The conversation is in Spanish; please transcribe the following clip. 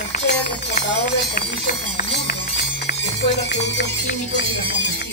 tercer exportador de servicios en el mundo, después de los productos químicos y las combustibles.